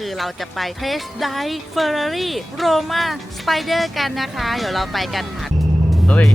คือเราจะไปเทสไดเฟอร์รารี่โรมาสไปเดอร์กันนะคะ เดี๋ยวเราไปกันค่ะเฮ้ย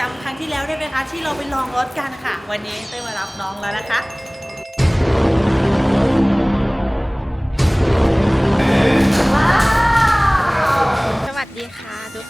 จำครั้งที่แล้วได้ไหมคะ ที่เราไปลองรถกันค่ะ วันนี้เต้ยมารับน้องแล้วนะคะ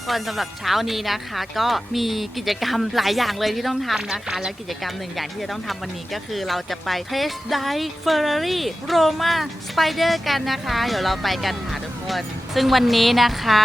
ค่ะทุกคนสำหรับเช้านี้นะคะ ก็มีกิจกรรมหลายอย่างเลยที่ต้องทำนะคะ แล้วกิจกรรมหนึ่งอย่างที่จะต้องทำวันนี้ก็คือเราจะไปเทสไดเฟอร์รารี่โรมาสไปเดอร์กันนะคะ เดี๋ยวเราไปกันค่ะทุกคน ซึ่งวันนี้นะคะ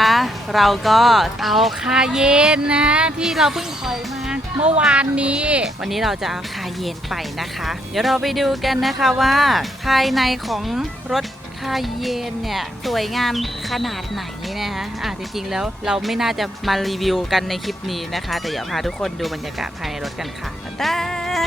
เราก็เอาคาเยนนะ ที่เราเพิ่งถอยมาเมื่อวานนี้ วันนี้เราจะเอาคาเยนไปนะคะ เดี๋ยวเราไปดูกันนะคะว่าภายในของรถ คาเยนเนี่ยสวยงามขนาดไหนนะคะอะจริงๆแล้วเราไม่น่าจะมารีวิวกันในคลิปนี้นะคะ แต่เดี๋ยวพาทุกคนดูบรรยากาศภายในรถกันค่ะตา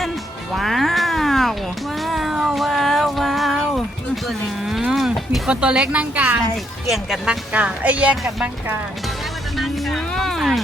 นว้าว ว้าวว้าวว้าวตัวเล็กอืมมีคนตัวเล็กนั่งกลางใช่เกี่ยงกันนั่งกลางไอ้ยแย่งกันนั่งกลางอืม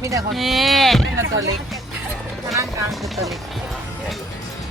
มีแต่คนนี่เป็นตัวเล็กถ้านั่งกลางคือตัวเล็ก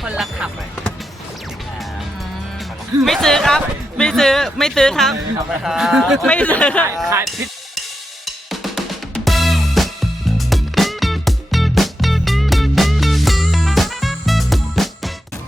คนละขับไม่ซื้อครับ ไม่ซื้อไม่ซื้อครับ ทำไมครับ ไม่ซื้อขายพิษ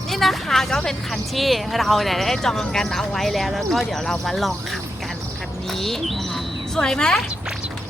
นี่นะคะก็เป็นคันที่เราเนี่ยได้จองกันเอาไว้แล้ว แล้วก็เดี๋ยวเรามาลองขับกันคันนี้นะคะสวยไหม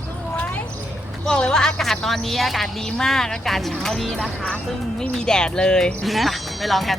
สวยบอกเลยว่าอากาศตอนนี้อากาศดีมากอากาศเช้านี้นะคะ ซึ่งไม่มีแดดเลยนะไปลองกัน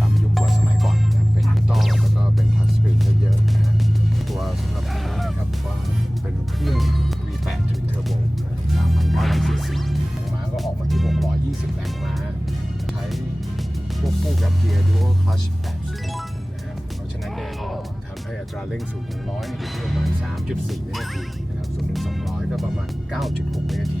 ช้อัตราเร่ง0ถึง100นี่ยอยู่ที่ประมาณ 3.4 วินาทีนะครับส่วน1 200 ก็ประมาณ 9.6 วินาที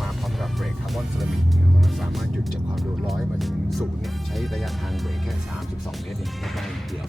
มาพร้อมกับเบรกคาร์บอนเซรามิกนะครับสามารถหยุดจากความเร็วร้อยมาถึงศูนย์เนี่ยใช้ระยะทางเบรกแค่ 32 เมตรเองได้นิดเดียว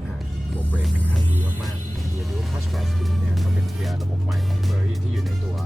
นะฮะตัวเบรกค่อนข้างดีมากๆเกียร์ Dual Clutch 8 speed เนี่ยก็เป็นเกียร์ระบบใหม่ของ Ferrari ที่อยู่ในตัว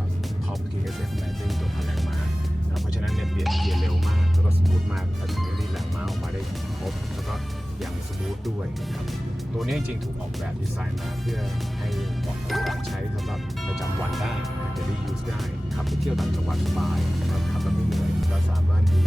ด้วยนะครับตัวนี้จริงๆถูกออกแบบดีไซน์มาเพื่อให้เหมาะกับการใช้สำหรับประจำวันได้จะได้ยูสได้ขับไปเที่ยวต่างจังหวัดสบายนะครับขับแล้วไม่เหนื่อยแล้วสามารถมี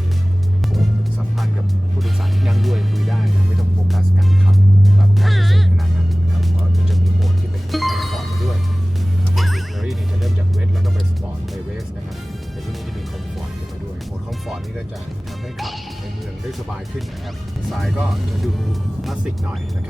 สัมพันธ์กับผู้โดยสาร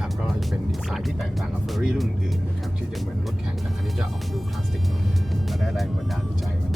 นะครับก็จะเป็นดีไซน์ที่แตกต่างกับเฟอร์รี่รุ่นอื่นนะครับที่จะเหมือนรถแข่งแต่คันนี้จะออกดูคลาสสิกหน่อยก็ได้แรงบันดาลใจมา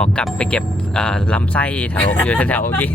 อกลับไปเก็บลำไส้แถวอยู่แถวเมื่อกี้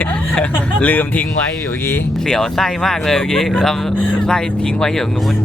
ลืมทิ้งไว้อยู่เมื่อกี้เสียวไส้มากเลยเมื่อกี้ลำไส้ทิ้งไว้อยู่ตรงนู้น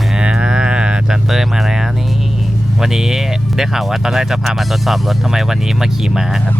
อ่าจันเต้ยมาแล้วนี่ วันนี้ได้ข่าวว่าตอนแรกจะพามาทดสอบรถทำไมวันนี้มาขี่ม้าครับ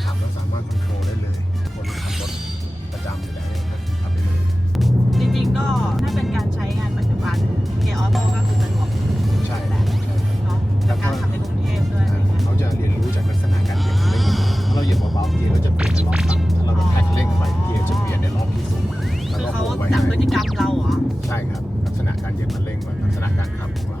จากพฤติกรรมเราเหรอใช่ครับ ลักษณะการเหยียบคันเร่งกับลักษณะการขับของเรา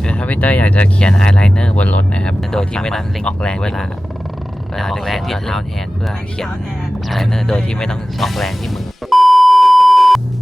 คือถ้าพี่เต้ยอยากจะเขียนไอไลเนอร์บนรถนะครับ โดยที่ไม่ต้องออกแรงเวลาเวลาออกแรงที่เท้าแทนเพื่อเขียนไอไลเนอร์โดยที่ไม่ต้องออกแรงที่มือ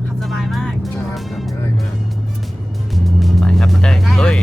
ขับสบายมากใช่ครับขับายมากไปครับพี่เต้ยลุย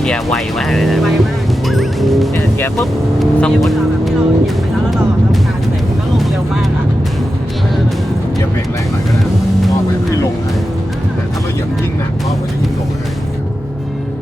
เกียร์ไวมากเลยนะไวมากเนี่ยเกียร์ปุ๊บสมมติแบบที่เราเหยียบไปแล้วแล้วเราทำการเสร็จก็ลงเร็วมากอะเหยียบเบรกแรงหน่อยก็ได้รอบแบบให้ลงให้แต่ถ้าเราเหยียบยิ่งหนักรอบก็จะยิ่งลงให้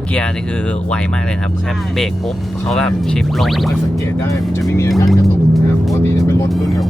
เกียร์นี่คือไวมากเลยนะครับแค่เบรกปุ๊บเขาแบบชิปลงถ้าสังเกตได้มันจะไม่มีอาการกระตุกนะครับปกติถ้าเป็นรถรุ่นเก่า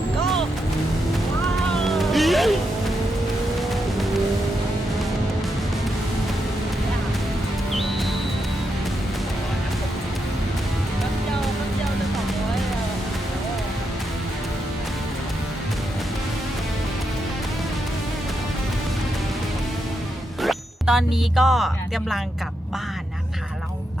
อนนี้ก็กำลังกลับบ้านนะคะ เราไป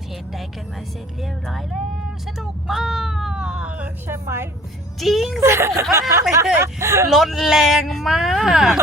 เทรนได้กันมาเสร็จเรียบร้อยแล้ว สนุกมาก ใช่ไหม จริงสนุกมากเลยรถแรงมาก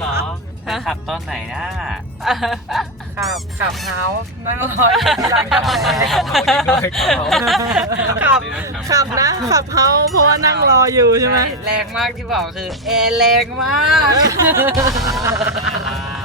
เหรอไปขับตอนไหนนะขับขับเท้านั่งรอหลังขับขับขับนะขับเฮาเพราะว่านั่งรออยู่ใช่ไหมแรงมากที่บอกคือแอร์แรงมากต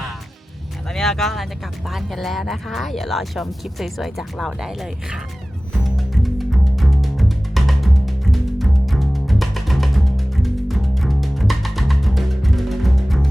อนนี้เราก็กำลังจะกลับบ้านกันแล้วนะคะอย่ารอชมคลิปสวยๆจากเราได้เลยค่ะ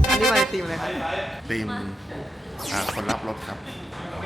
อันนี้มาในทีมเลยครับทีมอ่าคนรับรถครับ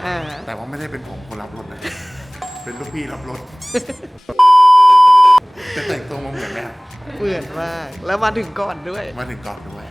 เออแต่ว่าไม่ได้เป็นผมคนรับรถนะเป็นลูกพี่รับรถจะแต่งตัวมาเหมือนไหมครับเหมือนมาก แล้วมาถึงก่อนด้วย มาถึงก่อนด้วย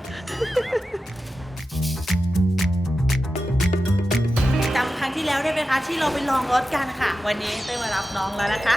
ที่แล้วได้ไหมคะ ที่เราไปลองรถกันค่ะ วันนี้เต้ยมารับน้องแล้วนะคะ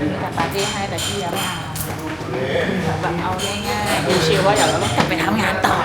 มีแต่ปาร์ตี้ให้แต่พี่ยังไม่เอาแบบเอาง่ายๆชิวว่าเดี๋ยวเราต้องกลับไปทำงานต่อ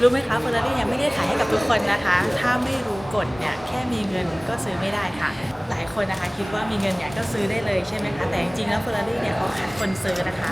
รู้ไหมคะเฟอร์รารี่เนี่ยไม่ได้ขายให้กับทุกคนนะคะ ถ้าไม่รู้กฎเนี่ยแค่มีเงินก็ซื้อไม่ได้ค่ะ หลายคนนะคะคิดว่ามีเงินเนี่ยก็ซื้อได้เลยใช่ไหมคะแต่จริงๆแล้วเฟอร์รารี่เนี่ยเขาคัดคนซื้อนะคะ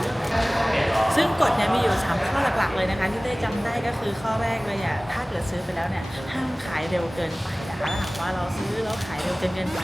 ซึ่งกฎเนี่ยมีอยู่ 3 ข้อหลักๆเลยนะคะ ที่ได้จำได้ก็คือข้อแรกเลยอะถ้าเกิดซื้อไปแล้วเนี่ยห้ามขายเร็วเกินไปนะคะถ้าหากว่าเราซื้อแล้วขายเร็วจนเกินไป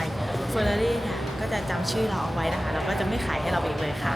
เฟอร์รารี่เนี่ยก็จะจำชื่อเราเอาไว้นะคะแล้วก็จะไม่ขายให้เราอีกเลยค่ะ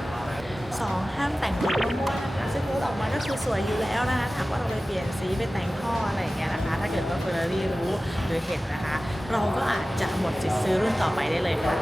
สองห้ามแต่งรถมั่วๆนะคะซึ่งรถออกมาก็คือสวยอยู่แล้วนะคะถามว่าเราไปเปลี่ยนสีไปแต่งท่ออะไรอย่างเงี้ยนะคะ ถ้าเกิดว่าเฟอร์รารี่รู้หรือเห็นนะคะ เราก็อาจจะหมดสิทธิ์ซื้อรุ่นต่อไปได้เลยค่ะ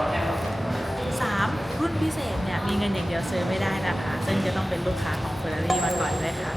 สามรุ่นพิเศษเนี่ยมีเงินอย่างเดียวซื้อไม่ได้นะคะ ซึ่งจะต้องเป็นลูกค้าของเฟอร์รารี่มาก่อนเลยค่ะ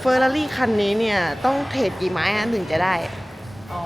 เฟอร์รารี่คันนี้เนี่ยต้องเทรดกี่ไม้ฮะถึงจะได้ อ๋อ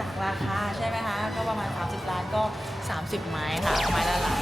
จากราคาใช่ไหมคะ ก็ประมาณ 30 ล้านก็ 30 ไม้ค่ะ ไม้ละล้าน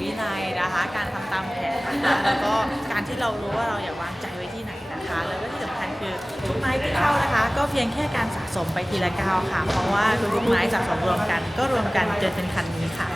วามมีวินัยนะคะ การทำตามแผนนะคะแล้วก็การที่เรารู้ว่าเราอยากวางใจไว้ที่ไหนนะคะ แล้วก็ที่สำคัญคือทุกไม้ที่เข้านะคะ ก็เพียงแค่การสะสมไปทีละก้าวค่ะ เพราะว่าทุกๆไม้สะสมรวมกัน ก็รวมกันจนเป็นคันนี้ค่ะ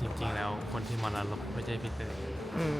จริงๆแล้วคนที่มารับรถไม่ใช่พี่เตยอืม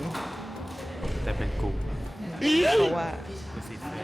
แต่เป็นกูเพราะว่าคือสีเสื้อ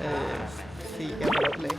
เออสีกับรถเลย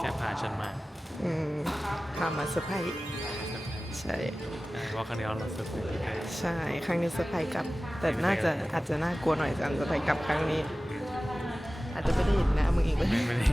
แค่พาฉันมา อืมพามาเซอร์ไพรส์ใช่เพราะครั้งนี้เราเซอร์ไพรส์พี่เตยใช่ ครั้งนี้เซอร์ไพรส์กลับ แต่น่าจะอาจจะน่ากลัวหน่อยการเซอร์ไพรส์กลับครั้งนี้ อาจจะไม่ได้เห็นหน้ามึงอีกเลยไม่ได้